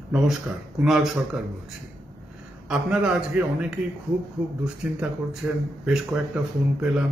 নমস্কার, কুণাল সরকার বলছি। আপনারা আজকে অনেকেই খুব খুব দুশ্চিন্তা করছেন, বেশ কয়েকটা ফোন পেলাম,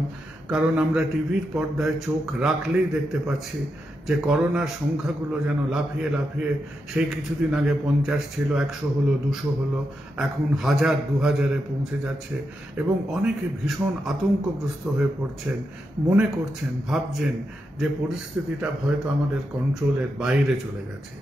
কারণ আমরা টিভির পর্দায় চোখ রাখলেই দেখতে পাচ্ছি যে করোনার সংখ্যাগুলো যেন লাফিয়ে লাফিয়ে, সেই কিছুদিন আগে পঞ্চাশ ছিল, একশো হলো, দুশো হলো, এখন হাজার, দু হাজারে পৌঁছে যাচ্ছে এবং অনেকে ভীষণ আতঙ্কগ্রস্ত হয়ে পড়ছেন, মনে করছেন, ভাবছেন যে পরিস্থিতিটা হয়তো আমাদের কন্ট্রোলের বাইরে চলে গেছে।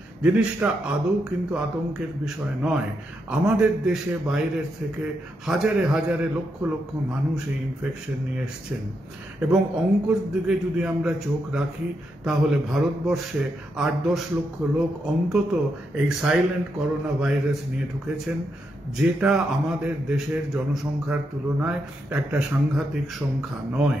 জিনিসটা আদৌ কিন্তু আতঙ্কের বিষয় নয়। আমাদের দেশে বাইরের থেকে হাজারে হাজারে লক্ষ লক্ষ মানুষ এই ইনফেকশন নিয়ে এসছেন। এবং অঙ্কর দিকে যদি আমরা চোখ রাখি, তাহলে ভারতবর্ষে আট দশ লক্ষ লোক অন্তত এই সাইলেন্ট করোনা ভাইরাস নিয়ে ঢুকেছেন, যেটা আমাদের দেশের জনসংখ্যার তুলনায় একটা সাংঘাতিক সংখ্যা নয়।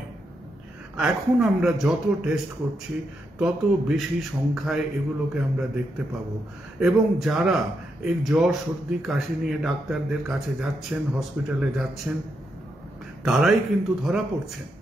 এখন আমরা যত টেস্ট করছি, তত বেশি সংখ্যায় এগুলোকে আমরা দেখতে পাব। এবং যারা এই জ্বর, সর্দি, কাশি নিয়ে ডাক্তারদের কাছে যাচ্ছেন হসপিটালে যাচ্ছেন, তারাই কিন্তু ধরা পড়ছেন।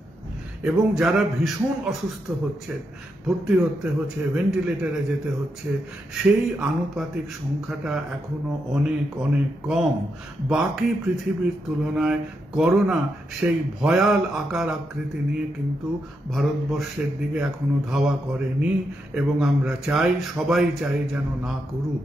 এবং যারা ভীষণ অসুস্থ হচ্ছেন ভর্তি হতে হচ্ছে ভেন্টিলেটারে যেতে হচ্ছে, সেই আনুপাতিক সংখ্যাটা এখনও অনেক অনেক কম। বাকি পৃথিবীর তুলনায় করোনা সেই ভয়াল আকার আকৃতি নিয়ে কিন্তু ভারতবর্ষের দিকে এখনও ধাওয়া করেনি এবং আমরা চাই, সবাই চাই যেন না করুক।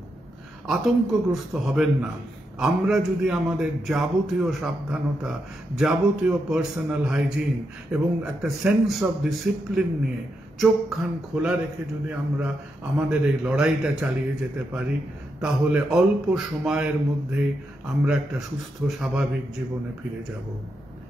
আতঙ্কগ্রস্ত হবেন না। আমরা যদি আমাদের যাবতীয় সাবধানতা, যাবতীয় পার্সোনাল হাইজিন এবং একটা সেন্স অফ ডিসিপ্লিন নিয়ে চোখ খান খোলা রেখে যদি আমরা আমাদের এই লড়াইটা চালিয়ে যেতে পারি, তাহলে অল্প সময়ের মধ্যেই আমরা একটা সুস্থ, স্বাভাবিক জীবনে ফিরে যাব।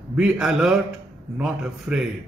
বি অ্যালার্ট নট অ্যাফ্রেড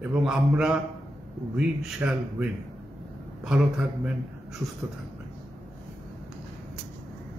এবং আমরা উই শ্যাল উইন ভালো থাকবেন, সুস্থ থাকবেন।